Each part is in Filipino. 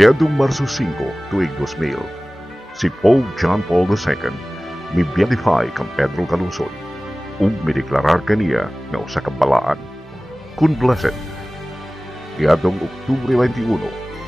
Niadong Marso 5, tuig 2000, si Pope John Paul II mi-beatify kang Pedro Calungsod ug mideklarar kaniya nga usa ka balaan kun blessed. Niadong Oktubre 21,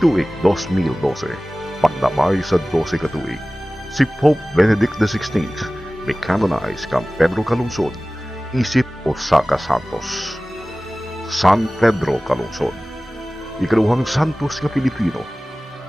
tuig 2012, pagdamay sa 12 ka tuig, si Pope Benedict XVI mi-canonize kang Pedro Calungsod isip usa santos. San Pedro Calungsod, ikaduhang santos nga Pilipino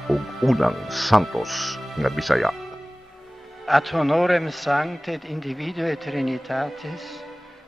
ug unang santos Bisaya. ad honorem sancte et individue Trinitatis,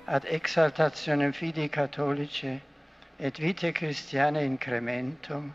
ad exaltationem fidei catholice, et vitae Christianae incrementum,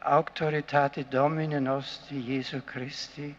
auctoritate Domini nostri Iesu Christi,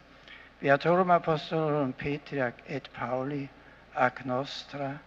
viatorum apostolorum Petri et Pauli, ac nostra,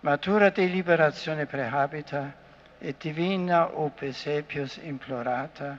matura deliberazione prehabita, et divina opes sepius implorata,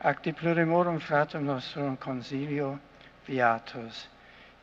ac de plurimorum fratum nostrum consilio viatus,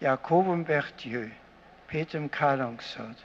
Jacobum Berthieu, Petrum Calungsod,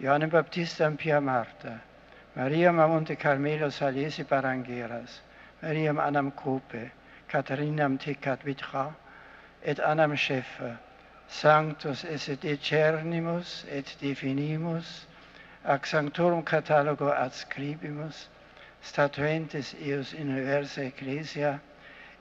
Ioannem Baptistam Pia Marta, Mariam am Monte Carmelo Salesi Barangeras, Mariam Anam Cope, Catharinam Tecat Vitra, et Anam Scheffer, Sanctus esse decernimus et definimus, ac sanctorum catalogo adscribimus, statuentes eus universa ecclesia,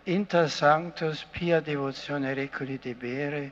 inter sanctus pia devotione reculi debere,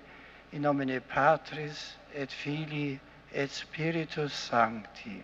in nomine Patris et Filii et Spiritus Sancti.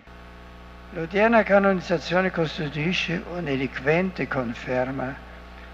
L'odierna canonizzazione costituisce un'eloquente conferma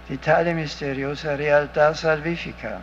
di tale misteriosa realtà salvifica.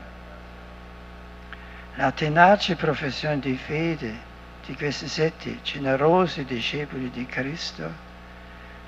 La tenace professione di fede di questi sette generosi discepoli di Cristo,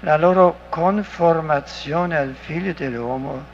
la loro conformazione al Figlio dell'uomo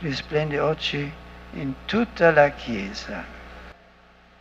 risplende oggi in tutta la Chiesa.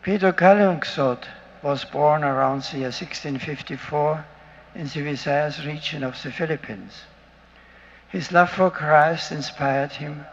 Peter Kalungsod was born around the year 1654 in the Visayas region of the Philippines. His love for Christ inspired him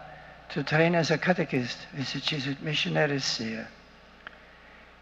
to train as a catechist with the Jesuit missionaries there.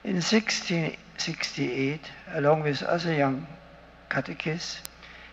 In 1668, along with other young catechists,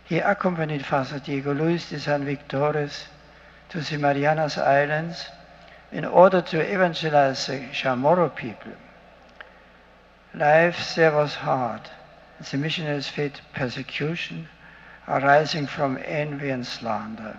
he accompanied Father Diego Luis de San Victores to the Marianas Islands in order to evangelize the Chamorro people. Life there was hard. The missionaries faced persecution arising from envy and slander.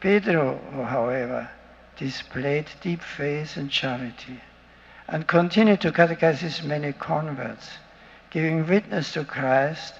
Pedro, however, displayed deep faith and charity and continued to catechize his many converts, giving witness to Christ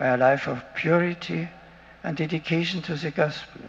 by a life of purity and dedication to the gospel.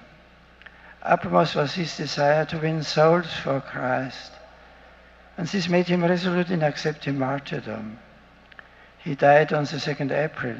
Uppermost was his desire to win souls for Christ and this made him resolute in accepting martyrdom. He died on the 2nd April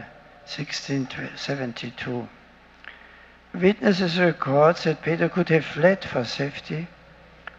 1672. Witnesses record that Peter could have fled for safety,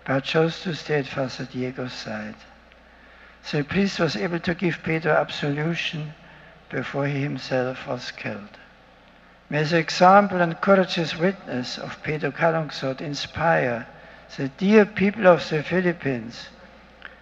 but chose to stay at Father Diego's side. The priest was able to give Peter absolution before he himself was killed. May the example and courageous witness of Pedro Calungsod inspire the dear people of the Philippines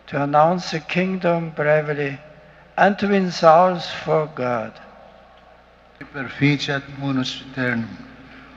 to announce the kingdom bravely and to win souls for God. Perficiat munus eternum,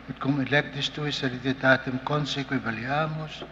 ut cum electis tuis hereditatem consequi valiamus,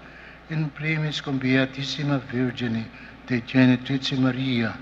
in primis cum beatissima Virgine de genitrice Maria,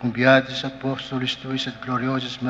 cum beatis apostolis tuis et gloriosis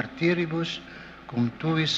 cum tuis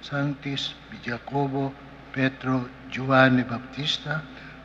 sanctis Jacobo, Petro, Giovanni Baptista,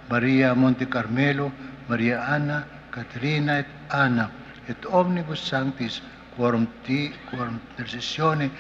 Maria Monte Carmelo, Maria Anna, Caterina et Anna, et omnibus sanctis, quorum ti, quorum intercessione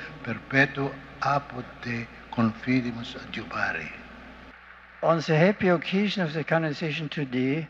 te confidimus adjubare. On the happy occasion of the canonization today,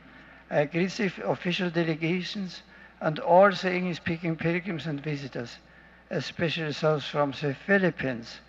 I greet the official delegations and all the English-speaking pilgrims and visitors, especially those from the Philippines.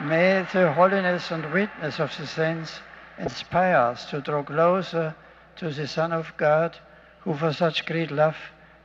May the holiness and witness of the saints inspire us to draw closer to the Son of God, who for such great love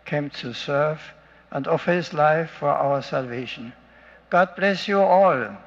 came to serve and offer his life for our salvation. God bless you all.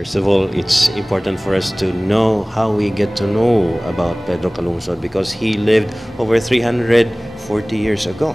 First of all, it's important for us to know how we get to know about Pedro Calungsod because he lived over 340 years ago.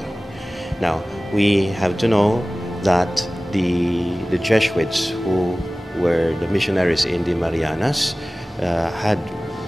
Now, we have to know that the, the Jesuits who were the missionaries in the Marianas uh, had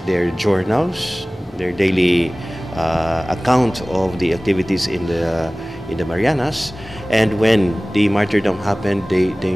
their journals, their daily uh, account of the activities in the in the Marianas. And when the martyrdom happened, they, they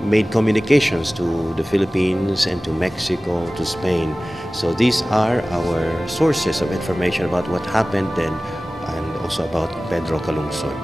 made communications to the Philippines and to Mexico, to Spain. So these are our sources of information about what happened then and also about Pedro Calungsod.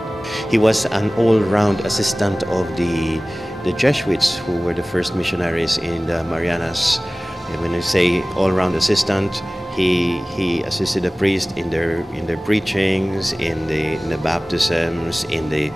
He was an all-round assistant of the, the Jesuits who were the first missionaries in the Marianas. And when I say all-round assistant, he he assisted the priest in their in their preachings, in the in the baptisms, in the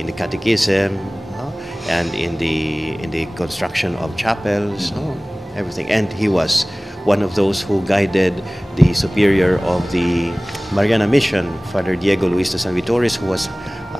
in the catechism, uh, and in the in the construction of chapels, uh, everything. And he was one of those who guided the superior of the Mariana Mission, Father Diego Luis de San Vitores, who was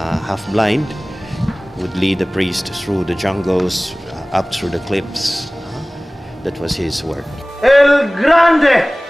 uh, half blind, would lead the priest through the jungles, uh, up through the cliffs. That was his work. El Grande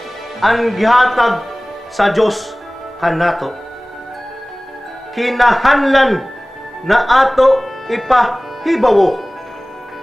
ang gihatag sa Dios kanato. Kinahanglan na ato ipahibawo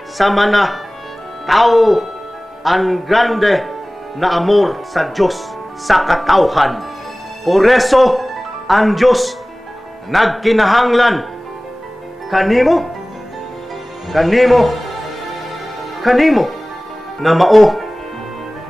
sa mana tao ang grande na amor sa Dios sa katawhan. Por eso ang Dios nagkinahanglan kanimo kanimo kanimo na mao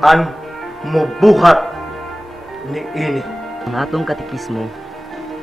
ang mubuhat ni ini. Ang atong katikismo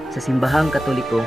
sa simbahang katoliko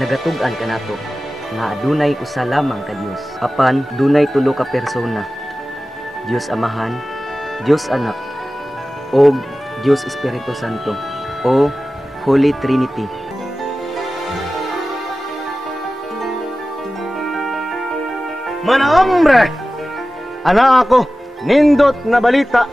nagatug-an kanato nga adunay usa lamang ka Dios apan dunay tulo ka persona Dios Amahan Dios Anak o Dios Espiritu Santo o Holy Trinity Mana hombre! Ana ako, nindot na balita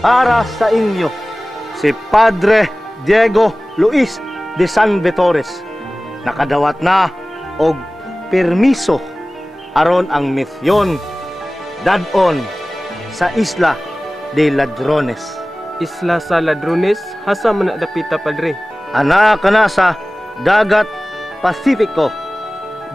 para sa inyo. Si Padre Diego Luis de San Vitores. Nakadawat na og permiso aron ang misyon dadon sa isla de Ladrones. Isla sa Ladrones, hasa man na dapita padre. Ana kana sa dagat Pasifiko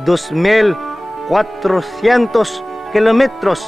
2,400 kilometros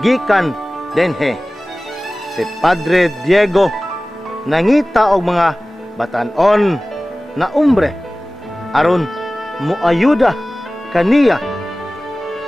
gikan denhe si Padre Diego. Nangita og mga batanon na umbre. Aron muayuda kaniya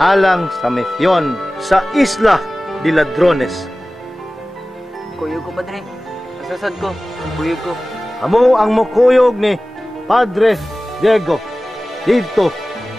alang sa misyon sa Isla de Ladrones. Kuyo ko padre. Nasasad ko. Kuyo ko. Amo ang mukuyog ni Padre Diego dito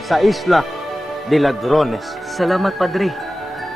sa Isla de Ladrones. Salamat padre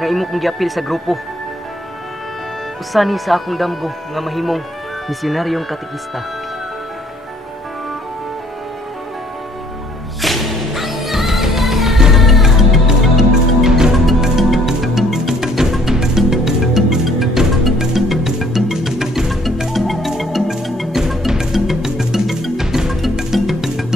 nga imo kong giapil sa grupo Usa ni sa akong damgo nga mahimong misyonaryong katikista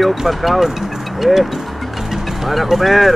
Udah nangayog pagkaon. Eh, para comer.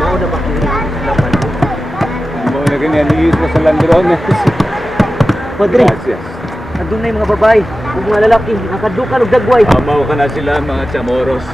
Mao na ba laban? Mo na ganyan ni ko sa Landrones. Padre Gracias. adunay mga babay ug mga lalaki nakadukal og dagway Amaw ka na sila mga chamoros.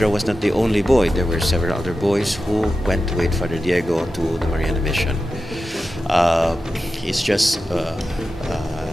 Pedro was not the only boy. There were several other boys who went with Father Diego to the Mariana Mission. Uh, it's just uh, uh,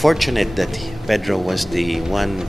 fortunate that Pedro was the one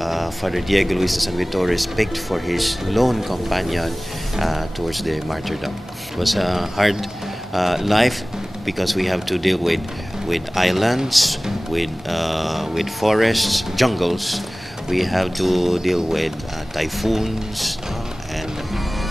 uh, Father Diego Luis de San Vitores picked for his lone companion uh, towards the martyrdom. It was a hard life because we have to deal with with islands, with with forests, jungles. We have to deal with uh, typhoons, uh, and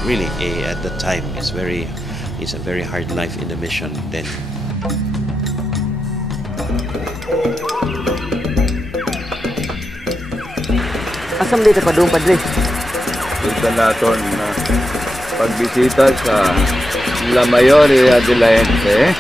really, eh, at the time, it's very it's a very hard life in the mission then. Asam dito pa doon, Padre? Gusto natin na pagbisita sa La Mayore Adelante.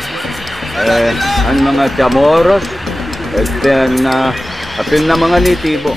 Eh, ang mga Chamorros, at then, uh, apil na mga nitibo.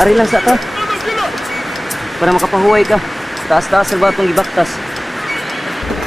Ari lang sa ka. Para makapahuway ka. Taas-taas sa batong ibaktas.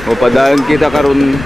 O padayon kita karon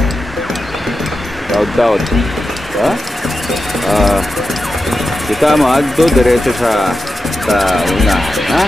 taud-taud. Ha? Ah, kita mo adto diretso sa sa una, ha?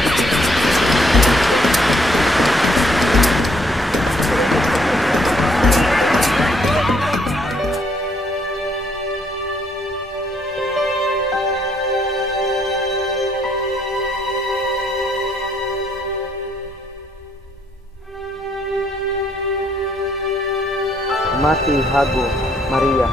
Mati Hago Maria.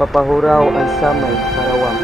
Papahuraw ang samay parawang.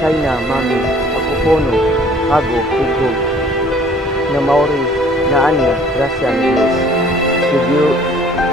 Sayna mami akupono Hago Hugog. Na maori na anya grasya ni Diyos. Sigyo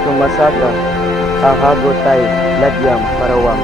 tumasaka ahago tay ladyam parawang.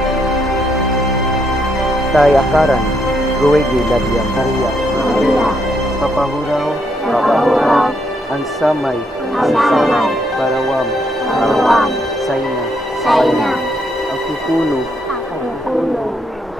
Tay akaran ruwegi ladyam Maria. Papahuraw papahuraw ang samay ang samay parawang Sayna. Sayna. Ako puno.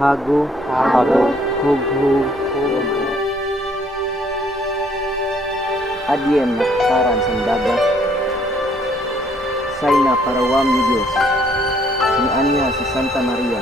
Hago. Hago. Hug. Hug. Hug. Adyem na karan sa daga. Sayna parawam ni Diyos. Ni Anya si Santa Maria.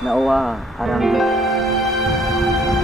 Nauwa aranggi.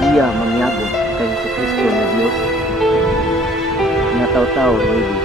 Iya mangyago kay Jesu Kristo na Diyos. Nga taw-taw, ready.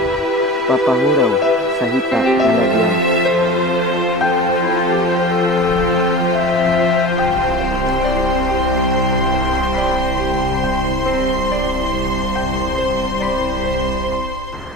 Papahuraw sa hita na lagyan.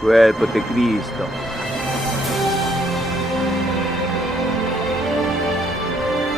Cuerpo de Cristo.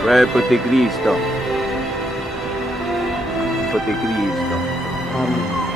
Cuerpo de Cristo. Cuerpo de Cristo. Amen.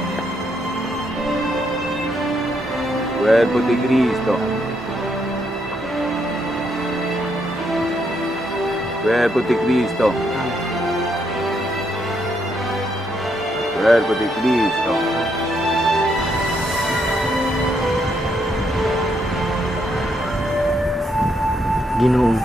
Cuerpo de Cristo. Cuerpo de Cristo. Cuerpo de Cristo. Ginoong,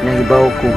nahibaw ko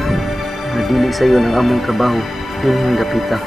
na dili sa iyo ng among trabaho dinhing gapita.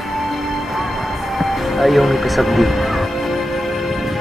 Ayaw may kasabdi.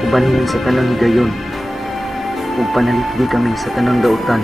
Ubanhin sa tanang higayon. Ug panalitdi kami sa tanang dautan.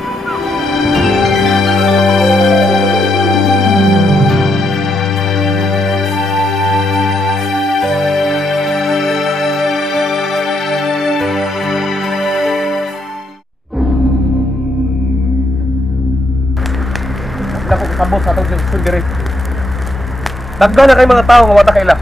Dako na kay mga tao nga wata kaila.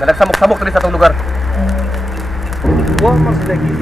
Na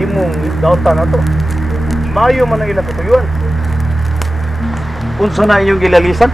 gihimong isdautan na to. Mayo man ang ilang katuyuan. Unsa na inyong gilalisan?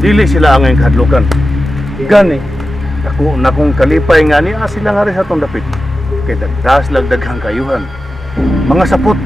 Dili sila ang kadlukan. Gani, ako na kung kalipay nga ni sila nga rin sa tong dapit. Kay dagdas lagdaghang kayuhan. Mga sapot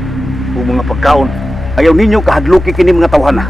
o mga pagkaon. Ayaw ninyo kahadluki kini mga tawhana.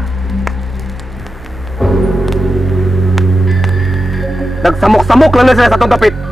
Nagsamok-samok lang na sila sa atong dapit.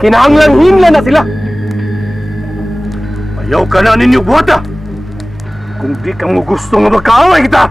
Kinahanglan hinla na sila. Ayaw ka na ninyo buhata. Kung di ka mo gusto nga magkaaway kita.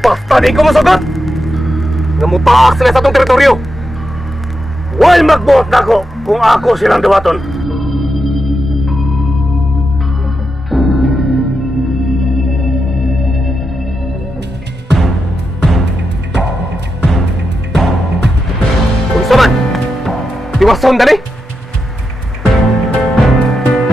Basta di ko masagot! Namutaak sila sa atong teritoryo! Huwag magbuhat na ako kung ako silang dawaton. Iwason dali!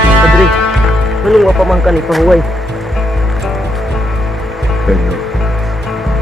Padre, anong wa pa man ka ni pahuway? Pedro,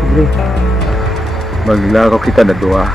Padre, maglakaw kita na duwa.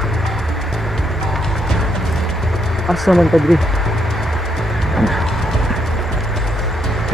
asa man Padre?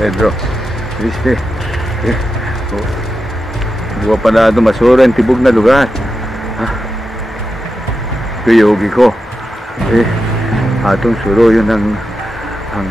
Pedro, Triste. Eh, oh, Buwa pa na ito masura ang tibog na lugar. Ha? Kuyogi ko. Eh, atong suro yun ang ang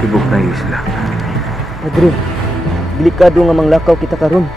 tibok na isla. Padre, delikado nga manglakaw kita karon.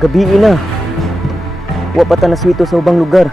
Gabi na. Wa pa ta naswito sa ubang lugar.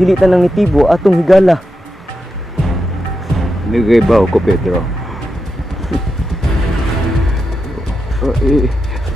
Dili ta nang itibo atong higala. Nagaybaw ko, Pedro.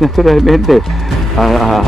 Naturalmente, ah, ah,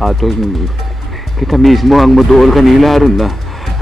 ah, atong kita mismo ang moduol kanila ron na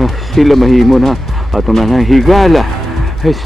ah, sila mahimo na atong mga higala. Ay,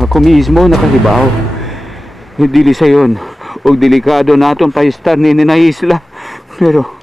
ako mismo nakahibaw. Dili sa yon og delikado naton paistar ni na isla. Pero,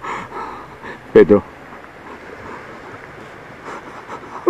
Pedro,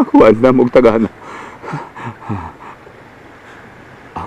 Kuan na mong tagana.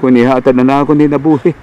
Ako ni hatad na na ako ni nabuhi.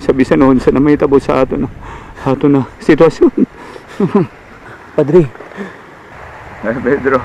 Sabi sa noon sa na may tabo sa ato na sa ato na sitwasyon. Padre, Ay, Pedro.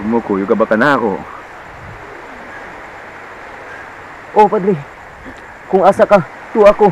Umukuyo ka ba ka na ako? oh padre. Kung asa ka, tu ako.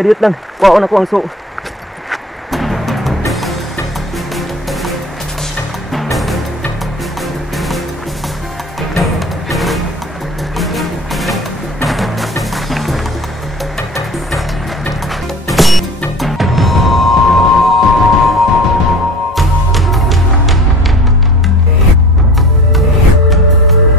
Kadiyot lang, kwaon ako ang so.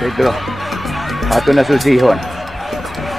Pedro, ato na susihon.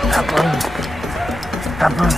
Tapon. Tapon.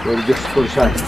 O Diyos ko santo.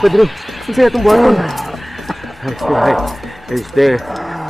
Padre, isa itong buhaton. Este, este,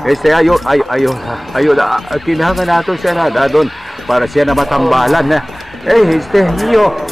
este, ayo, ayo, ayo, ayo, na, kailangan nato siya na dadon para siya na matambalan na. Eh, este, iyo.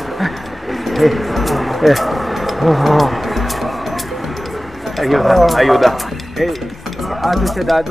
Ayuda, ayuda.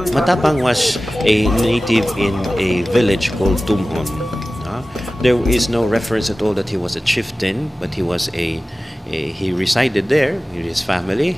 Matapang was a native in a village called Tumhon. Uh, there is no reference at all that he was a chieftain, but he was a, a he resided there with his family,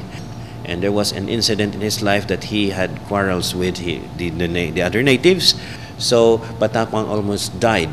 and there was an incident in his life that he had quarrels with he, the, the the other natives. So Matapang almost died,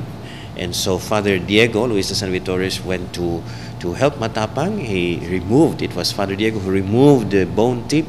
and so Father Diego Luis de San Vitores went to to help Matapang. He removed it was Father Diego who removed the bone tip,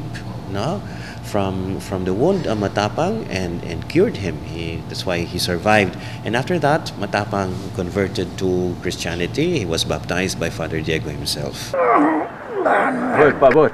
no, from from the wound of Matapang and and cured him. He that's why he survived. And after that, Matapang converted to Christianity. He was baptized by Father Diego himself. Por favor.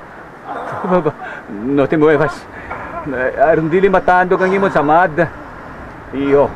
No te muevas. Aron dili matando kang imong samad. Iyo.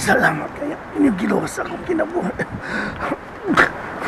Salamat giluwas akong kinabuhi.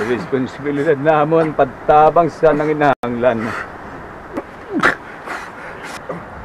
Responsibilidad namon pagtabang sa nanginahanglan.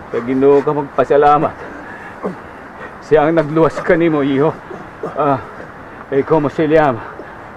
Sa Ginoo ka magpasalamat. Siya ang nagluwas kanimo, iho. Ah, ikaw mo si Liam.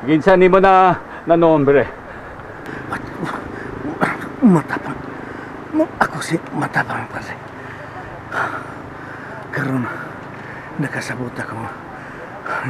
Ginsan nimo na na nombre. Matapang. Mo, si matapang pa si. Karon nakasabot ako.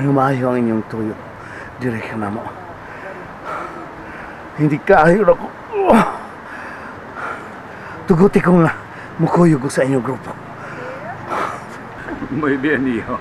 Lumayo ang inyong tuyo. Dire ka na mo. Hindi kaayo ako. Tuguti ko nga mukuyog ko sa inyong grupo. Muy bien, hijo.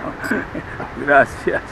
Gracias.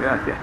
Gracias.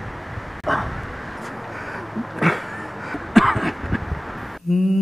Wala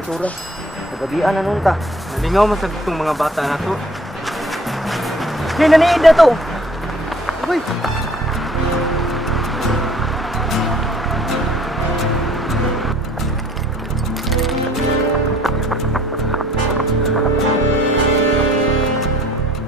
kabantay turas. Nagabian na nun ta. Nalingaw man sa itong mga bata na to. Di naniid na to! Uy!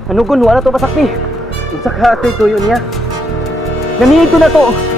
Ano gun? Wala to pasakti. Unsa ka ato'y tuyo niya? Naniid to na to!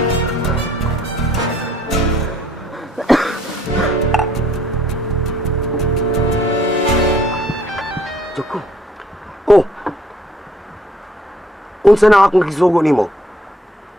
Unsa na akong nakisugo nimo?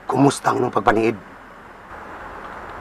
Kumusta ang imong pagpaniid?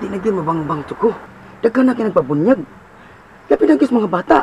Di na gyud mabangbang Joko. Daghan na kay nagpabunyag. Lapi na mga bata.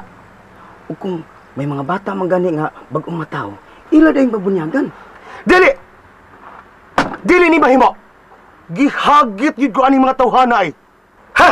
Ug kung may mga bata man gani nga bag-ong mataw, ila dayong pabunyagan. Dili! Dili ni mahimo! Gihagit gid ko ani mga tawhana ay. Ha!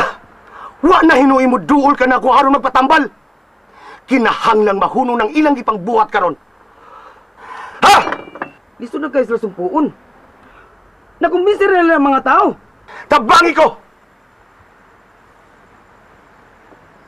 Wa na hinuwi mo duol ka na ako aron magpatambal. Kinahanglang mahuno ng ilang gipang buhat karon. Listo na kayo sila sumpuon. Nakumbinsi rin nila ang mga tao. Tabangi ko!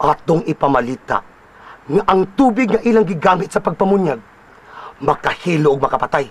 Atong ipamalita nga ang tubig nga ilang gigamit sa pagpamunyag makahilo og makapatay.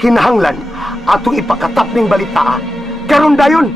Kinahanglan atong ipakatap ning balita karon dayon.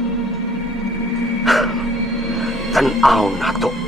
Tan-aw nato.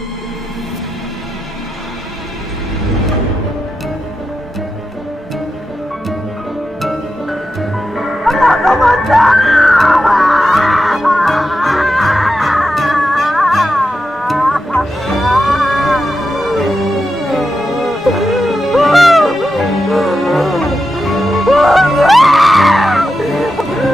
Unsa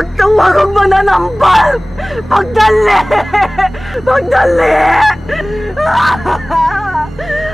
Pagtawag ang mananambal! Pagdali! Pagdali!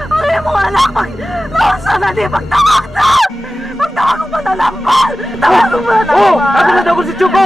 Ang iyong anak! Pag... Na di pagtawag na! Pagtawag ang mananambal! Tawag ang mananambal! Oh! Ako na daw ko si Choco!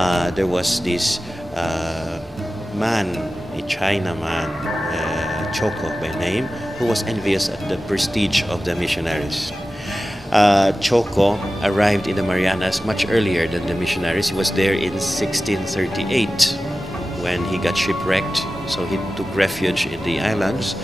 Uh, there was this uh, man, a Chinaman, uh, Choco by name, who was envious at the prestige of the missionaries. Uh, Choco arrived in the Marianas much earlier than the missionaries. He was there in 1638 when he got shipwrecked, so he took refuge in the islands,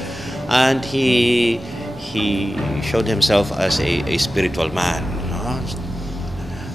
and he he showed himself as a, a spiritual man.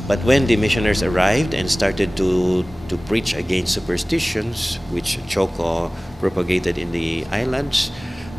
But when the missionaries arrived and started to, to preach against superstitions, which Choco propagated in the islands,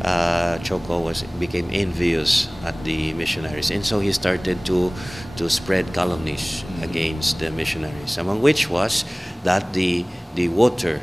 uh, Choco was became envious at the missionaries, and so he started to to spread calumnies against the missionaries. Among which was that the the water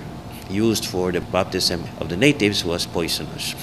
used for the baptism of the natives was poisonous.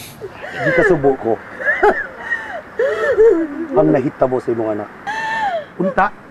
Di kasubo ko. Ang nahitabo sa imong anak. Unta.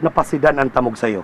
Napasidan ang tamog sa'yo.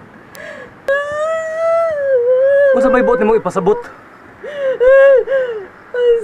Kung sabay buot ni mo ipasabot.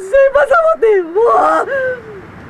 Say, pasabot mo!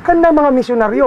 Kana mga misyonaryo,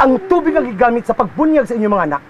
ang tubig ang gigamit sa pagbunyag sa inyong mga anak.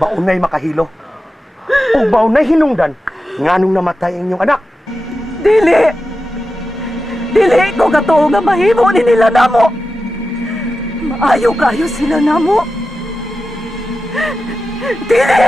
Maunay makahilo. O maunay hinungdan, nganong namatay ang inyong anak. Dili! Dili ko katuo nga mahimo ni nila namo. Maayo kayo sila namo. Dili!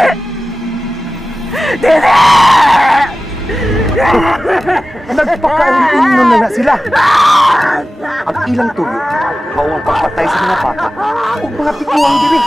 Dili! Nagpakainino na na sila. Ang ilang tuyo, mao ang pagpatay sa mga bata o mga pikuwang diri.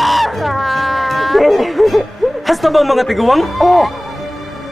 Hasta bang mga tiguang? Oo!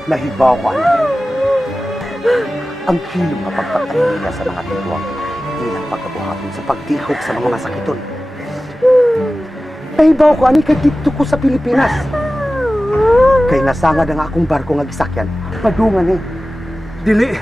Nahibaw ko ano. Ang hilom na pagpatay nila sa mga pikuwang ilang pagkabuhaton sa pagtihok sa mga masakiton. Nahibaw ko ani kay dito ko sa Pilipinas. Kay nasangad ang akong barko nga gisakyan. Padungan eh. Dili.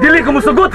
Dili ko musugot.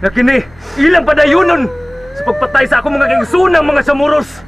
Nga kini ilang padayunon sa pagpatay sa akong mga kaigsunang mga samuros.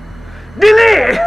Dili!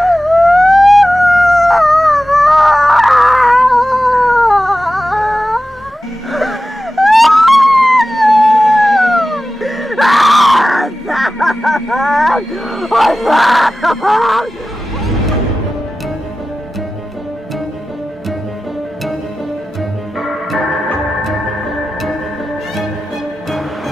Pedro,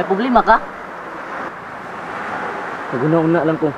may problema ka? Naguna-una lang ko.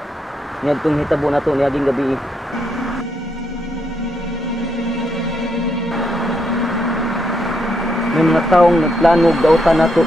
Niya itong hitabo na to niaging gabi. May mga taong nagplano og dautan na to.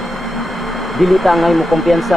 Dili ta ngay mo kumpiyansa.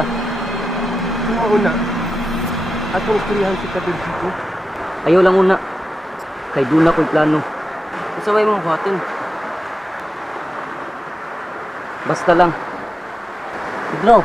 Mga una, atong istoryahan si Kadirjiko. Ayaw lang una. Kay duna ko'y plano. Usaway mong buhatin. Basta lang. Pedro,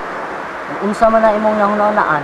kung unsa man na imong nahunahunaan,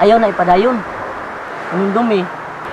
ayaw na ipadayon. Kung dumi,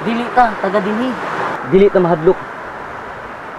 dili ka, taga dinhi. Dili ta mahadlok.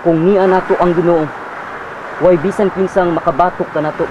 Kung niya nato ang Ginoo, way bisan kinsang makabatok ta nato.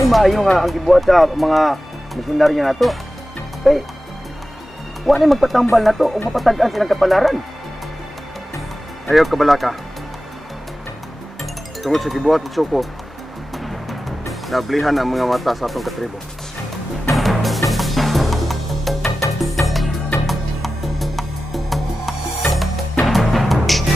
Ay, maayo nga ang gibuhat sa mga misyonaryo na to. Kay, wala magpatambal na to o mapatagaan silang kapalaran. Ayaw kabalaka. Tungod sa gibuhat ni Choco, nablihan ang mga mata sa atong katribo.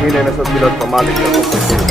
Huwag ka kinahinay na sa silot pamalig na kung pagsulo.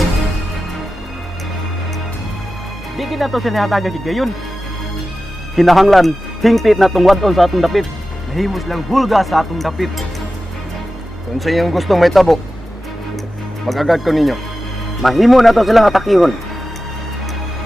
Di kita to sinahataga gayon. Kinahanglan, hingpit na tong wadon sa atong dapit. Nahimos lang hulga sa atong dapit. Kung sa iyong gustong may tabo, mag-agad ko ninyo. Mahimo na to silang atakihon.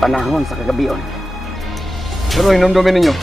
Panahon sa kagabion. Pero hinumdumin ninyo,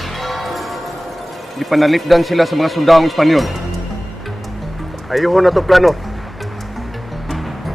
ipanalipdan sila sa mga sundahong Espanyol. Ayuhon na to plano.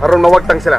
Aron mawagtang sila.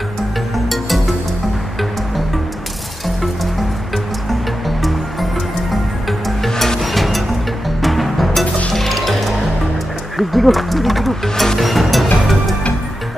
Digo, digo.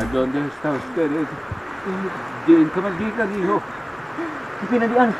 ¿A dónde está ustedes? Diyan ka magikan, hijo. Ipinadian.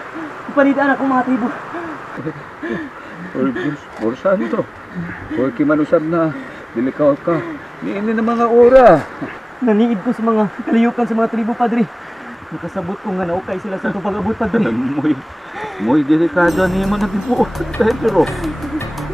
Ipanidaan akong mga tribo. Por santo. Porque manusab na, dilikaw ka. Niini na mga ora. Naniid ko sa mga kaliyukan sa mga tribo, Padre. Nakasabot ko nga naukay sila sa pag-abot, Padre. Muy, muy delikado ni mo nagibuot, Pedro.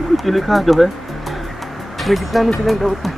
Muy delikado, eh. May plano silang daot na.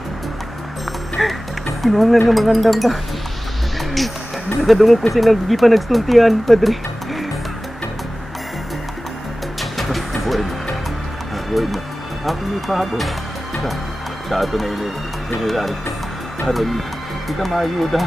Kinuhangan ng mga andam ta. Nakadungog ko silang gigipan nagstultian, Padre. Bueno, ah, bueno. Ako may pahabot. Sa, sa ato na ini, general. Aron, kita maayuda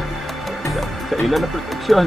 sa, sa ilan na proteksyon.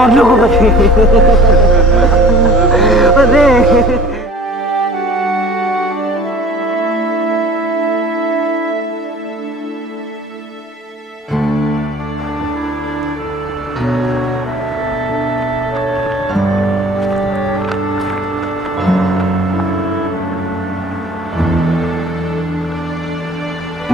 Ano ko, Padre? Padre.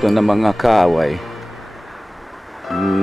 Nato na mga kaaway.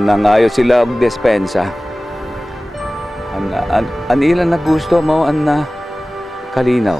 Nangayo sila og despensa. An, an, an ilan na gusto mo an na kalinaw.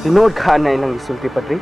Tinood ka na ilang isulti, Padre?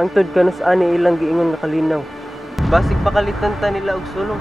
Hangtod ka na sa ani ilang giingon nga kalinaw. Basig pakalitan ta nila og sulong.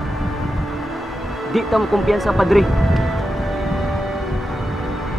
Di ta mo kumpiyansa, Padre.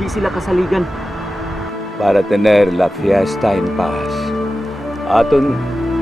Di sila kasaligan. para tener la fiesta en paz. Aton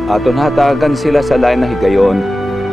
aton hatagan sila sa lain na higayon.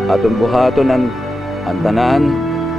Aton buhaton ang ang tanan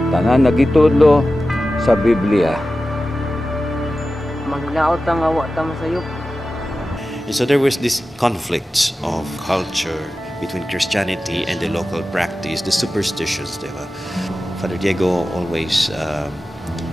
tanan nagitudlo sa Biblia. Manghinaot ta nga wa ta masayop. And so there was this conflict of culture between Christianity and the local practice, the superstitions. Diba? Father Diego always um,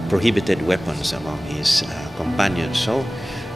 prohibited weapons among his uh, companions. So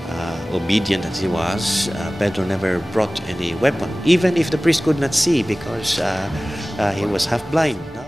uh, obedient as he was, uh, Pedro never brought any weapon, even if the priest could not see because uh, uh, he was half blind. No?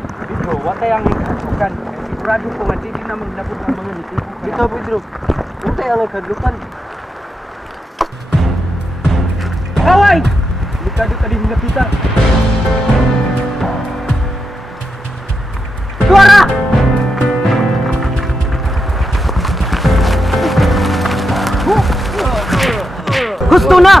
Gusto na!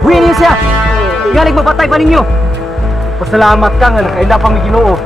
Huwin niyo siya! Galing mapatay pa ninyo! Pasalamat ka nga nakaila pang ginoo.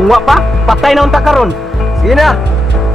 Kung wa pa, patay na unta karon. Sige na.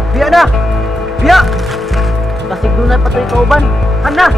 Biya na. Biya. Basig doon na patay kauban. Hana.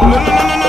Mag-away!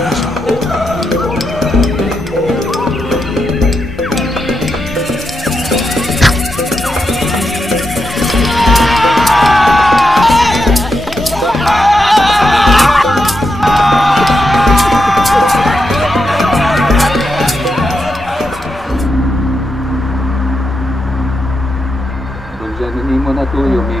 Natuyo, may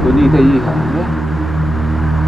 kuni kay iha.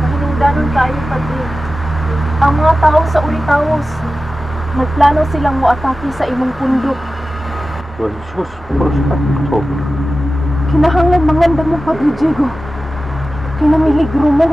Mahinungdanon tayo, Padre. Ang mga tao sa Uritawos, nagplano silang muatake sa imong pundok. Jesus, prosanto. Kinahanglan manganda mo, Padre Diego. Kinamiligro mo.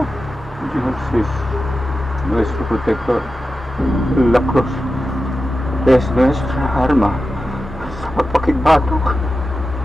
Dios nuestro protector. La cruz es nuestra arma sa pagpakigbatok.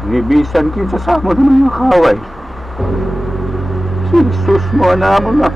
Nibisan kinsa sa amo ng mga kaway. Jesus mo na amo na.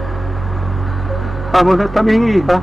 Amo na taming iha.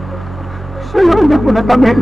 Sayo na mo na tamin.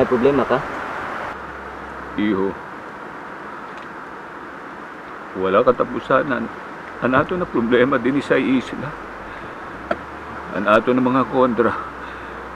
May problema ka? Iho. Wala katapusanan. Ang ato na problema din sa isla. Ang ato na mga kontra.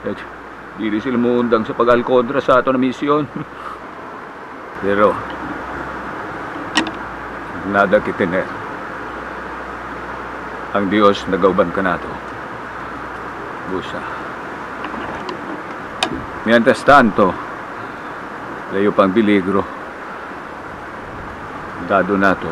At di sila muundang sa pag-alkontra sa ato na misyon. Pero, nada kitiner. Ang Diyos nagauban ka nato. Busa. Mientras tanto, layo pang biligro. Dado nato.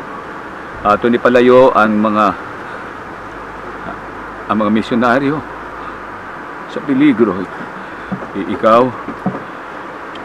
Ato ni palayo ang mga ang mga misyonaryo sa peligro. I- ikaw,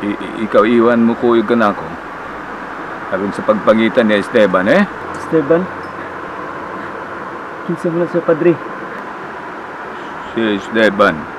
i- ikaw iwan mo ko yung ganako. Aron sa pagpangitan ni Esteban, eh? Esteban? Kinsa mo na sa padre? Si Esteban.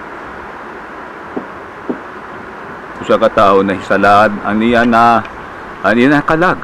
Usa ka tao na hisalad, aniya na, aniya na kalag.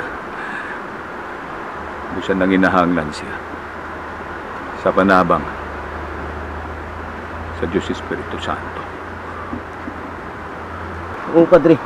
Busa nang inahanglan siya. Sa panabang sa Diyos Espiritu Santo. Oo, padre.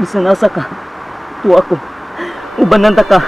Bisan asa ka. Tuwa ko. Ubanan ta ka.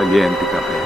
Valiente ka, Pedro.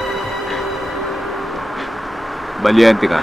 Valiente ka.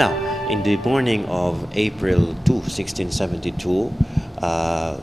Now, in the morning of April 2, 1672, uh,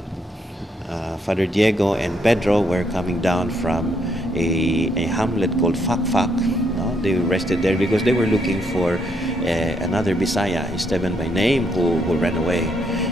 uh, Father Diego and Pedro were coming down from a, a hamlet called Fakfak. No? They rested there because they were looking for uh, another Bisaya, Esteban by name, who, who ran away.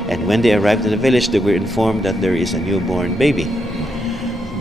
And when they arrived in the village, they were informed that there is a newborn baby,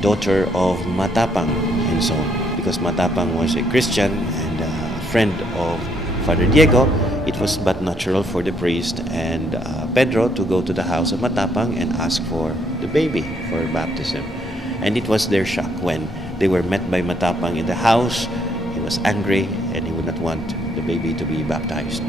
daughter of Matapang and so on. Because Matapang was a Christian and a friend of Father Diego, it was but natural for the priest and uh, Pedro to go to the house of Matapang and ask for the baby for baptism. And it was their shock when they were met by Matapang in the house. He was angry and he would not want the baby to be baptized.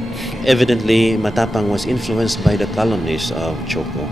Evidently, Matapang was influenced by the colonists of Choco.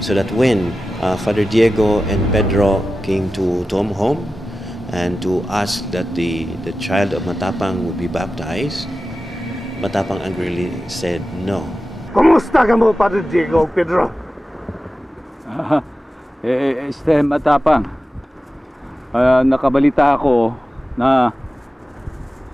So that when uh, Father Diego and Pedro came to Tom home and to ask that the, the child of Matapang would be baptized, Matapang angrily said no. Kumusta ka mo, Padre Diego, Pedro? Ah, eh, este, matapang. Ah, nakabalita ako na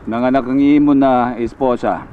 nanganak ang imo na esposa.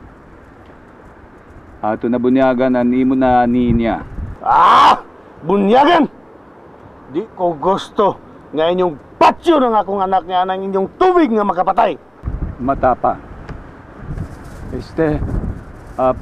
Ato na bunyagan ang imo na ninya. Ah! Bunyagan! Di ko gusto nga inyong patsyo ng akong anak nga ng inyong tubig nga makapatay. Matapang. Este, ah,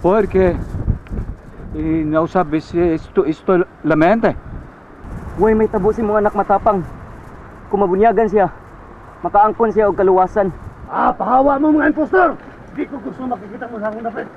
porque eh, não sabe se isto, isto lamente. Huwag may tabo si mga anak matapang. Kung mabunyagan siya, makaangkon siya og kaluwasan. Ah, pahawa mo mga impostor! Di ko gusto makikita mo sa akong dapit.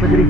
Padre.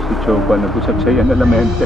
Si Chopa nag-usap sa iyan na lamente.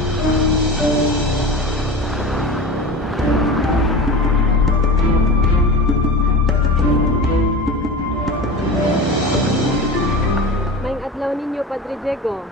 Maing adlaw ninyo, Padre Diego.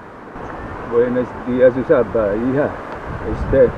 Buenos dias, Usaba. Iha. Este,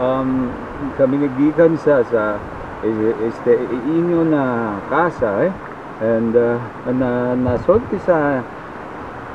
um, kami nagikan sa sa eh, este inyo na casa eh. And uh, na nasolti sa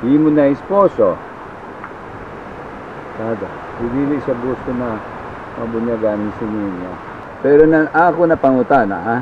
imo na esposo. Kada, hindi siya gusto na mabunyagan si niya. Pero na ako na pangutana ha.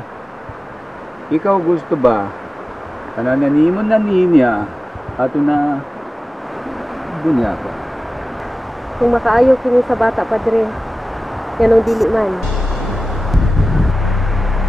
Ikaw gusto ba kanananimo na niya ato na bunyaka? Kung makaayo kini sa bata, Padre, yanong dili man.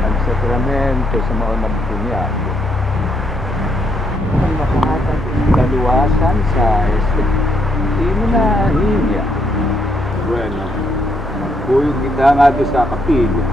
ang sakramento sa mga nagbunyag. Ang makahatag kaluwasan sa este. Hindi mo na hinya. Bueno, kuyog kita nga doon sa kapilya.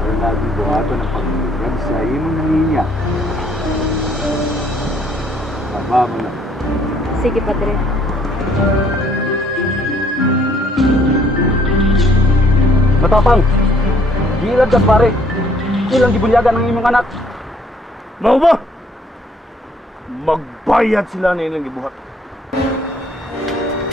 Pero natin buhato ng pagmulagad sa imo na hinya. Tama mo na. Sige, Padre. Matapang. Gilad ka pare. Ilang gibunyagan ng imong anak. Mao ba? Magbayad sila na ilang gibuhat.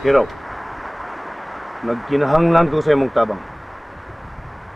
Hiraw, nagkinahanglan ko sa imong tabang.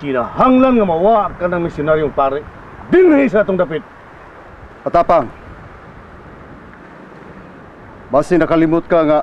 Kinahanglan nga mawa ka ng misionaryong pare. Dinhi sa atong dapit. Patapang. Basi nakalimot ka nga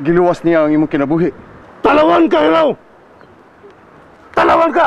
giluwas niya ang imong kinabuhi. Talawan ka, Hiraw! Talawan ka!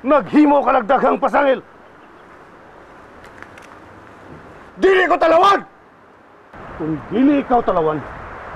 Naghimo ka nagdaghang pasangil! Dili ko talawan! Kung dili ikaw talawan,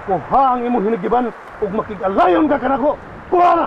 kuha ang imong hinigiban ug makig-alayon ka kanako. Kuha na!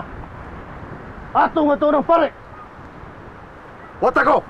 Ato nga to ng pare! What ako?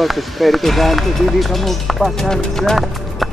Diyos, Espiritu Santo, dili ka mo pasagsan.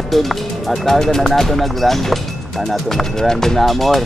Ito, ataga na nato na grande. Na nato na grande na amor.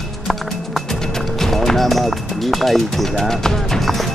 Mao na maglipay sila.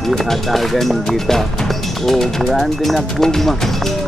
Ihatagan kita. O grande na gugma.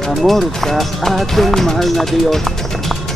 Amor sa atong mahal na Diyos.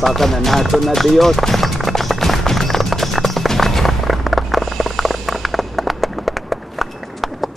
Baka na nato na Diyos.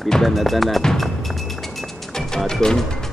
Kita na tanan aton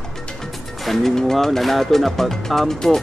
kaninguha na nato na pag-ampo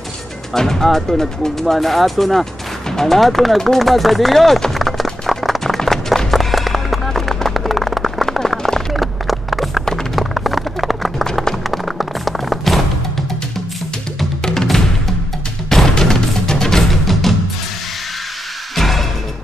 ana ato nagugma na ato na ana ato nagugma sa Dios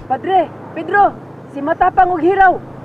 Padre, Pedro, si Matapang ug Hiraw.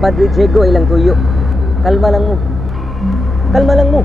Padre Diego ilang tuyo. Kalma lang mo. Kalma lang mo.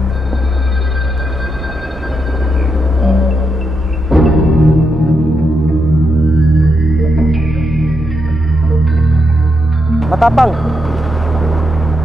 Matapang.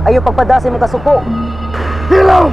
Ayaw pagpadasi mong kasuko. Hiraw!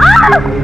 Ah!